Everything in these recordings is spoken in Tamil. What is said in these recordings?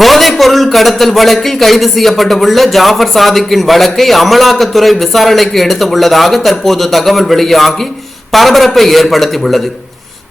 போதைப் பொருள் கடத்தல் வழக்கில் கைது செய்யப்பட்டுள்ள ஜாஃபர் சாதிக்கின் வழக்கை அமலாக்கத்துறை விசாரணைக்கு எடுத்து உள்ளதாக தற்போது தகவல் வெளியாகி பரபரப்பை ஏற்படுத்தியுள்ளது.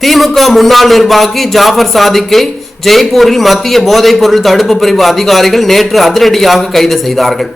திமுக முன்னாள் நிர்வாகி ஜாஃபர் சாதிக்கை ஜெய்ப்பூரில் மத்திய போதைப் பொருள் தடுப்பு பிரிவு அதிகாரிகள் நேற்று அதிரடியாக கைது செய்தார்கள்.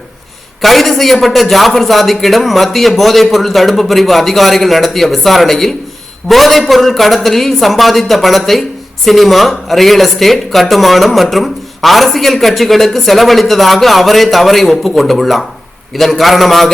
கைது செய்யப்பட்ட ஜாஃபர் சாதிக்கிடம் மத்திய போதைப் பொருள் தடுப்பு பிரிவு அதிகாரிகள் நடத்திய விசாரணையில் போதைப் பொருள் கடத்தலில் சம்பாதித்த பணத்தை சினிமா ரியல் எஸ்டேட் கட்டுமானம் மற்றும் அரசியல் கட்சிகளுக்கு செலவழித்ததாக அவரே தவறை ஒப்புக்கொண்டுள்ளார். இதன் காரணமாக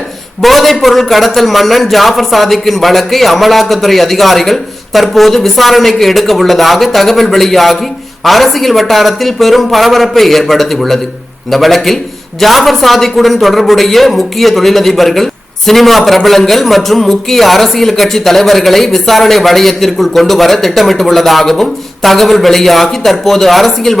போதைப் பொருள் கடத்தல் மன்னன் ஜாஃபர் சாதிக்கின் வழக்கை அமலாக்கத்துறை அதிகாரிகள் தற்போது விசாரணைக்கு எடுக்க உள்ளதாக தகவல் வெளியாகி அரசியல் வட்டாரத்தில் பெரும் பரபரப்பை ஏற்படுத்தியுள்ளது. இந்த வழக்கில் ஜாஃபர் சாதிக்குடன் தொடர்புடைய முக்கிய தொழிலதிபர்கள் சினிமா பிரபலங்கள் மற்றும் முக்கிய அரசியல் கட்சி தலைவர்களை விசாரணை வளையத்திற்குள் கொண்டு வர திட்டமிட்டுள்ளதாகவும் தகவல் வெளியாகி தற்போது அரசியல்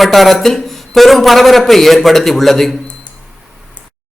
வட்டாரத்தில் பெரும் பரபரப்பை ஏற்படுத்தி உள்ளது.